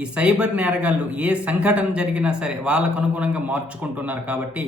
ఈ సైబర్ నేరగాళ్ళు ఏ సంఘటన జరిగినా సరే వాళ్ళకు అనుగుణంగా మార్చుకుంటున్నారు కాబట్టి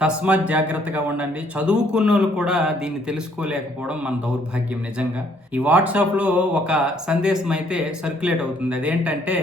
తస్మాత్ జాగ్రత్తగా ఉండండి. చదువుకున్న వాళ్ళు కూడా దీన్ని తెలుసుకోలేకపోవడం మన దౌర్భాగ్యం నిజంగా. ఈ వాట్సాప్లో ఒక సందేశం అయితే సర్క్యులేట్ అవుతుంది. అదేంటంటే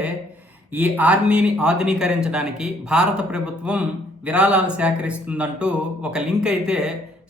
ఈ ఆర్మీని ఆధునీకరించడానికి భారత ప్రభుత్వం విరాళాలు సేకరిస్తుందంటూ ఒక లింక్ అయితే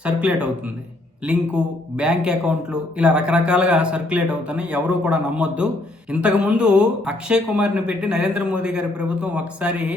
సర్క్యులేట్ అవుతుంది. లింకు బ్యాంక్ అకౌంట్లు ఇలా రకరకాలుగా సర్క్యులేట్ అవుతున్నాయి. ఎవరు కూడా నమ్మొద్దు. ఇంతకుముందు అక్షయ్ కుమార్ని పెట్టి నరేంద్ర మోదీ గారి ప్రభుత్వం ఒకసారి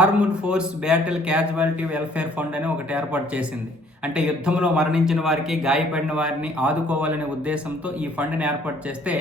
armed force battle casualty welfare fund అని ఒకటి ఏర్పాటు చేసింది. అంటే యుద్ధంలో మరణించిన వారికి గాయపడిన వారిని ఆదుకోవాలనే ఉద్దేశంతో ఈ ఫండ్ని ఏర్పాటు చేస్తే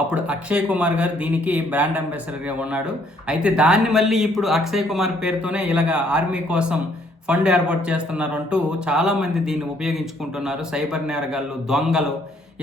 అప్పుడు అక్షయ్ కుమార్ గారు దీనికి బ్రాండ్ అంబాసిడర్గా ఉన్నాడు. అయితే దాన్ని మళ్ళీ ఇప్పుడు అక్షయ్ కుమార్ పేరుతోనే ఇలాగ ఆర్మీ కోసం ఫండ్ ఏర్పాటు చేస్తున్నారు అంటూ చాలామంది దీన్ని ఉపయోగించుకుంటున్నారు. సైబర్ నేరగాళ్ళు దొంగలు.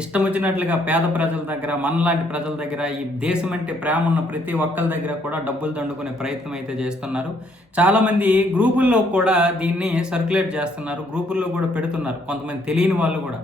ఇష్టం వచ్చినట్లుగా పేద ప్రజల దగ్గర మనలాంటి ప్రజల దగ్గర ఈ దేశం అంటే ప్రేమ ఉన్న ప్రతి ఒక్కరి దగ్గర కూడా డబ్బులు దండుకునే ప్రయత్నం అయితే చేస్తున్నారు. చాలామంది గ్రూపుల్లో కూడా దీన్ని సర్క్యులేట్ చేస్తున్నారు. గ్రూపుల్లో కూడా పెడుతున్నారు. కొంతమంది తెలియని వాళ్ళు కూడా.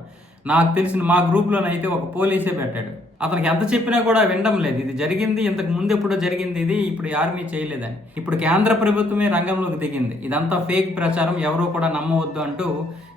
నాకు తెలిసిన మా గ్రూప్లోనైతే ఒక పోలీసే పెట్టాడు. అతనికి ఎంత చెప్పినా కూడా వినడం లేదు. ఇది జరిగింది ఇంతకు ముందు ఎప్పుడో జరిగింది ఇది ఇప్పుడు ఆర్మీ చేయలేదని. ఇప్పుడు కేంద్ర ప్రభుత్వమే రంగంలోకి దిగింది. ఇదంతా ఫేక్ ప్రచారం ఎవరో కూడా నమ్మవద్దు అంటూ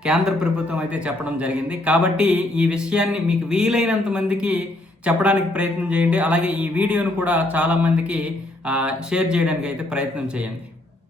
కేంద్ర ప్రభుత్వం అయితే చెప్పడం జరిగింది. కాబట్టి ఈ విషయాన్ని మీకు వీలైనంత మందికి చెప్పడానికి ప్రయత్నం చేయండి. అలాగే ఈ వీడియోను కూడా చాలా మందికి షేర్ చేయడానికి అయితే ప్రయత్నం చేయండి.